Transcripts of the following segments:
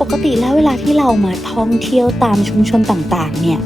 ปกติแล้วเวลาที่เรามาท่องเที่ยวตามชุมชนต่างๆ เนี่ย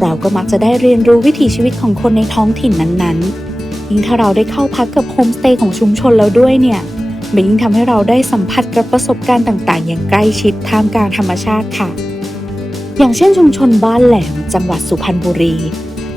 เราก็มักจะได้เรียนรู้วิถีชีวิตของคนในท้องถิ่นนั้นๆ ยิ่งถ้าเราได้เข้าพักกับโฮมสเตย์ของชุมชนแล้วด้วยเนี่ยมันยิ่งทำให้เราได้สัมผัสกับประสบการณ์ต่าง ๆ อย่างใกล้ชิดท่ามกลางธรรมชาติค่ะ อย่างเช่นชุมชนบ้านแหลมจังหวัดสุพรรณบุรี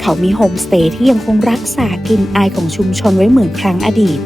เขามีโฮมสเตย์ที่ยังคงรักษากลิ่นอายของชุมชนไว้เหมือนครั้งอดีต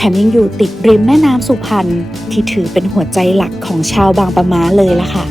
แถมยังอยู่ติดริมแม่น้ำสุพรรณที่ถือเป็นหัวใจหลักของชาวบางปะมาเลยล่ะค่ะ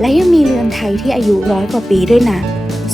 และยังมีเรือนไทยที่อายุร้อยกว่าปีด้วยนะ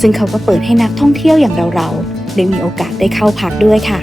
ซึ่งเขาก็เปิดให้นักท่องเที่ยวอย่างเราๆได้มีโอกาสได้เข้าพักด้วยค่ะ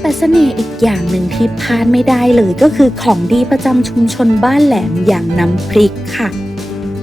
แต่เสน่ห์อีกอย่างหนึ่งที่พลาดไม่ได้เลยก็คือของดีประจำชุมชนบ้านแหลมอย่างน้ำพริกค่ะ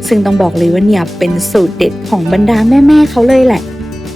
ซึ่งต้องบอกเลยว่าเนี่ยเป็นสูตรเด็ดของบรรดาแม่ๆเขาเลยแหละ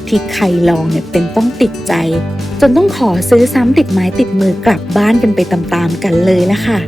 ที่ใครลองเนี่ยเป็นต้องติดใจจ นต้องขอซื้อซ้ำติดไม้ติดมือกลับบ้านกันไปตามๆกันเลยละค่ะ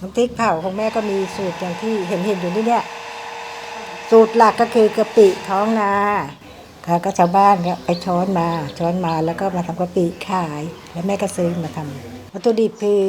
น้ำพริกเผาของแม่ก็มีสูตรอย่างที่เห็นเห็นอยู่นี่เนี่ย สูตรหลักก็คือกะปิท้องนาค่ะก็ชาวบ้านเนี่ยไปช้อนมาช้อนมาแล้วก็มาทำกะปิขาย แล้วแม่ก็ซื้อมาทำวัตถุดิบคือ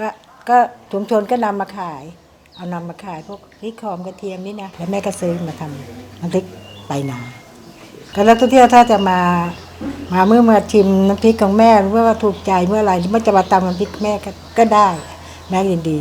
ว่าก็ชุมชนก็นำมาขาย เอานำมาขายพวกพริกหอมกระเทียมนี่นะแล้วแม่ก็ซื้อมาทำน้ำพริกไปนาก็แล้วท่องเที่ยวถ้าจะมามาเมื่อมาชิมน้ำพริกของแม่เมื่อว่าถูกใจเมื่อไหรเมื่อจะมาตำน้ำพริกแม่ก็ก็ได้แม่ยินดี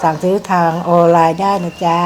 สั่งซื้อทางออนไลน์ได้นะจ๊ะ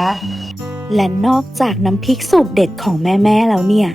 และนอกจากน้ำพริกสูตรเด็ดของแม่ๆแล้วเนี่ย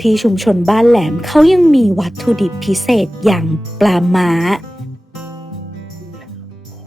ที่ชุมชนบ้านแหลมเขายังมีวัตถุดิบพิเศษอย่างปลาม้า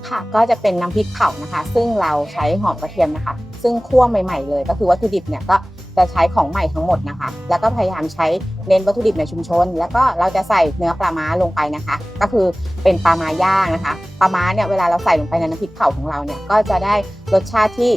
ค่ะก็จะเป็นน้ำพริกเผานะคะ ซึ่งเราใช้หอมกระเทียมนะคะ ซึ่งคั่วใหม่ๆเลย ก็คือวัตถุดิบเนี่ยก็จะใช้ของใหม่ทั้งหมดนะคะ แล้วก็พยายามใช้เน้นวัตถุดิบในชุมชน แล้วก็เราจะใส่เนื้อปลาม้าลงไปนะคะ ก็คือเป็นปลาม้าย่างนะคะปลาม้าเนี่ยเวลาเราใส่ลงไปในน้ำพริกเผาของเราเนี่ยก็จะได้รสชาติที่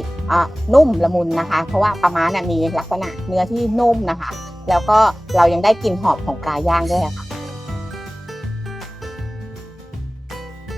นุ่มละมุนนะคะ เพราะว่าปลาม้าเนี่ยมีลักษณะเนื้อที่นุ่มนะคะ แล้วก็เรายังได้กลิ่นหอมของปลาย่างด้วยะค่ะ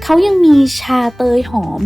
เขายังมีชาเตยหอม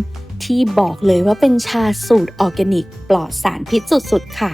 ที่บอกเลยว่าเป็นชาสูตรออร์แกนิก ปลอดสารพิษสุดๆค่ะ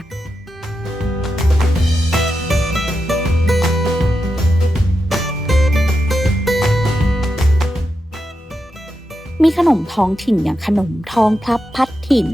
มีขนมท้องถิ่นอย่างขนมทองพลับพัดถิ่น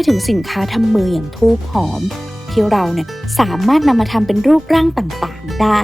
ไปถึงสินค้าทำมืออย่างทูบหอม ที่เราเนี่ยสามารถนำมาทำเป็นรูปร่างต่างๆได้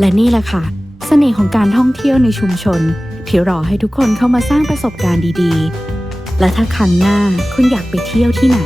และนี่แหละค่ะเสน่ห์ของการท่องเที่ยวในชุมชน ที่รอให้ทุกคนเข้ามาสร้างประสบการณ์ดีๆ และถ้าครั้งหน้าคุณอยากไปเที่ยวที่ไหน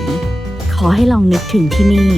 ขอให้ลองนึกถึงที่นี่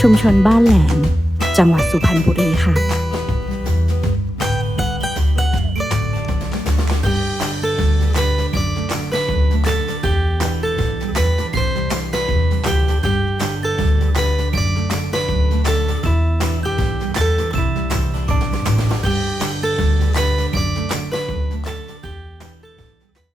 ชุมชนบ้านแหลม จังหวัดสุพรรณบุรีค่ะ